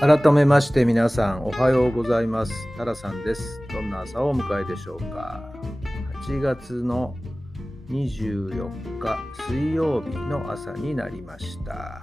改めまして皆さんおはようございます。タラさんです。どんな朝をお迎えでしょうか。8月の24日水曜日の朝になりました。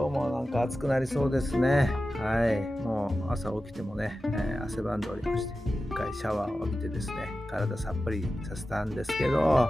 今日もなんか暑くなりそうですね。はい。もう朝起きてもね、えー、汗ばんでおりまして一回シャワーを浴びてですね体さっぱりさせたんですけど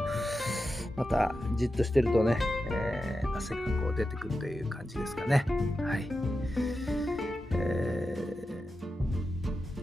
またじっとしてるとね、えー、汗がこう出てくるという感じですかね。はい。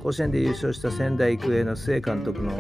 甲子園で優勝した仙台育英の須江監督のイン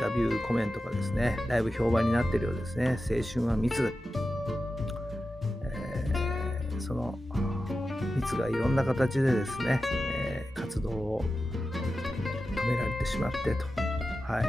タビューコメントがですねだいぶ評判になっているようですね。青春は密、その密がいろんな形でですね、えー、活動を止められてしまってと。はい、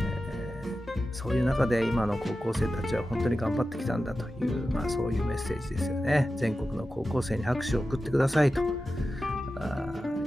えー、そういう中で今の高校生たちは本当に頑張ってきたんだという、まあ、そういうメッセージですよね。全国の高校生に拍手を送ってくださいと。い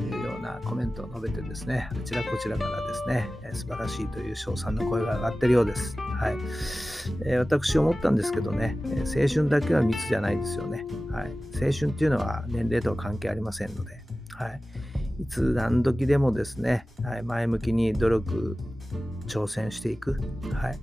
うようなコメントを述べてですね、あちらこちらからですね、素晴らしいという称賛の声が上がってるようです。はい。えー、私思ったんですけどね、え青春だけは密じゃないですよね。はい、青春っていうのは年齢とは関係ありませんので、はい、いつ何時でもですね、はい、前向きに努力挑戦していく、はい。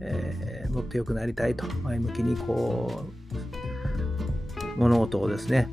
えー、もっと良くなりたいと前向きにこう物事をですね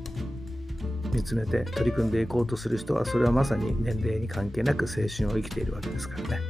見つめて取り組んでいこうとする人はそれはまさに年齢に関係なく青春を生きているわけですからね、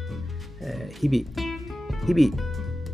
えー、日々日々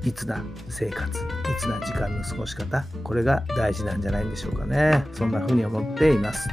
密な生活密な時間の過ごし方これが大事なんじゃないんでしょうかね。そんな風に思っています。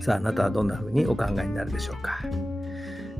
さああなたはどんな風にお考えになるでしょうか。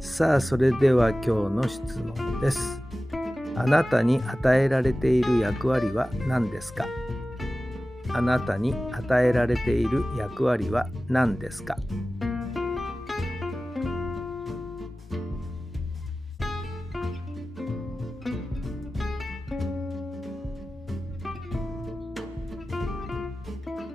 さあそれでは今日の質問です。あなたに与えられている役割は何ですか？あなたに与えられている役割は何ですか？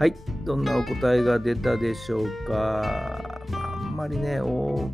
はい、どんなお答えが出たでしょうか。まあ、あんまりね、大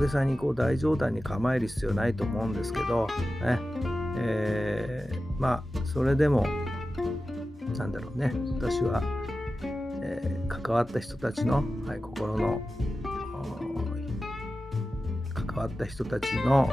げさにこう大冗談に構える必要ないと思うんですけど、ね。えー、まあ、それでもなんだろうね。私は、えー、関わった人たちの、はい、心の関わった人たちの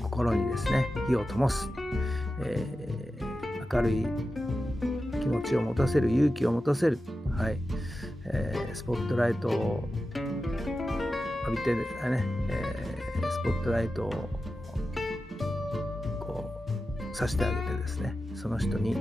心にですね火を灯す、えー、明るい気持ちを持たせる勇気を持たせる、はい。えー、スポットライトを浴びてね、えー、スポットライトをこうさせてあげてですね。その人に、え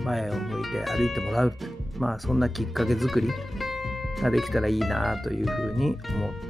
ー、前を向いて歩いてもらう。まあそんなきっかけ作りができたらいいなというふうに思っ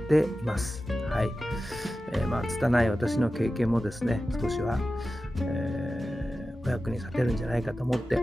ています。はい。えー、まあ、拙い私の経験もですね、少しは、えー、お役に立てるんじゃないかと思って、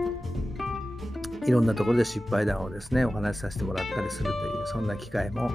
いろんなところで失敗談をですね、お話しさせてもらったりするという、そんな機会も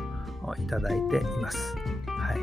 いただいています。はい。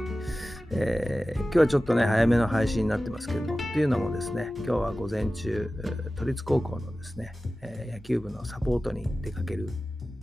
えー、今日はちょっとね、早めの配信になってますけども、というのもですね、今日は午前中、都立高校のですね、えー、野球部のサポートに出かける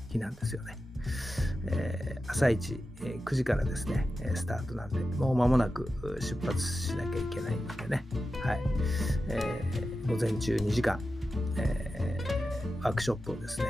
日なんですよね。えー、朝一、え、9時からですね、スタートなんで、もう間もなく出発しなきゃいけないのでね、はい。えー、午前中2時間、えー、ワークショップをですね、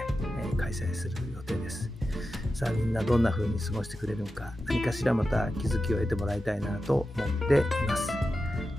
え、開催する予定です。さあみんなどんな風に過ごしてくれるのか何かしらまた気づきを得てもらいたいなと思っています。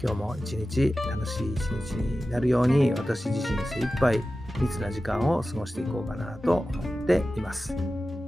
今日も一日楽しい一日になるように私自身精一杯密な時間を過ごしていこうかなと思っています。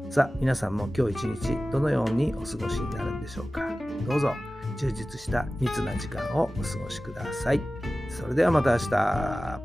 さあ皆さんも今日一日どのようにお過ごしになるんでしょうか？どうぞ充実した密な時間をお過ごしください。それではまた明日。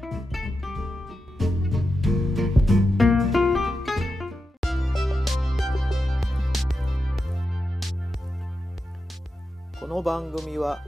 この番組は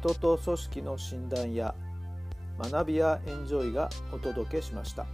人と組織の診断や学びやエンジョイがお届けしました。